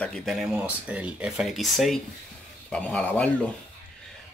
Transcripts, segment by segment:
aquí tenemos el FX6. Vamos a lavarlo.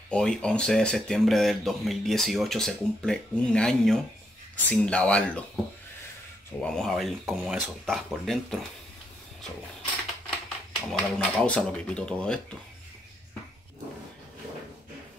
Hoy, 11 de septiembre del 2018, se cumple un año sin lavarlo. vamos a ver cómo eso está por dentro. vamos a dar una pausa lo que quito todo esto.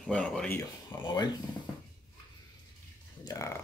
Bueno, ello vamos a ver. Ya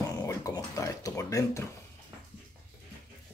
Vamos a ver cómo está esto por dentro.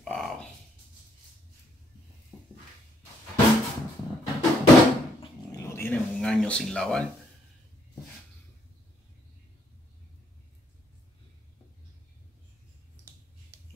Wow. Tienen un año sin lavar.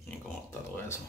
Y cómo está todo eso.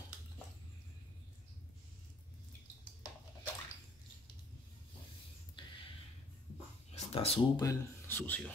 Está súper sucio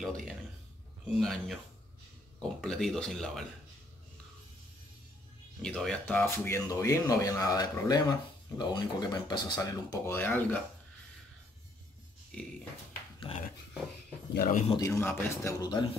lo tienen. Un año completito sin lavar. Y todavía estaba fluyendo bien, no había nada de problema. Lo único que me empezó a salir un poco de alga. Y, ahora mismo tiene una peste brutal.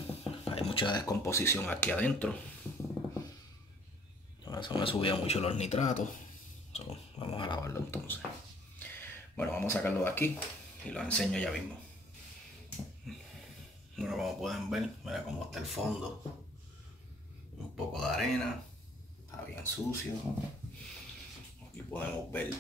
Hay mucha descomposición aquí adentro. Eso me subía mucho los nitratos. vamos a lavarlo entonces. Bueno, vamos a sacarlo de aquí y lo enseño ya mismo. Bueno, como pueden ver, mira cómo está el fondo. Un poco de arena. Está bien sucio. Aquí podemos ver.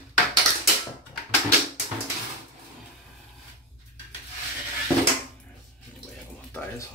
Vaya cómo está eso.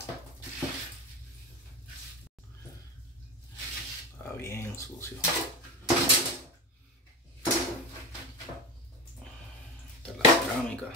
Está bien sucio. Esta es la cerámica.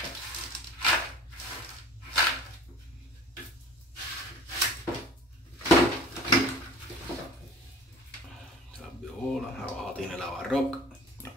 abajo tiene la barroca,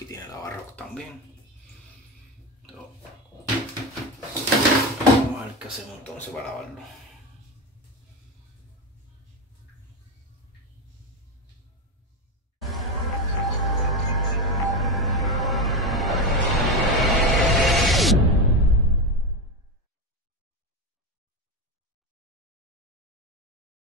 aquí tiene la barroca también. vamos a ver qué hacemos entonces para lavarlo.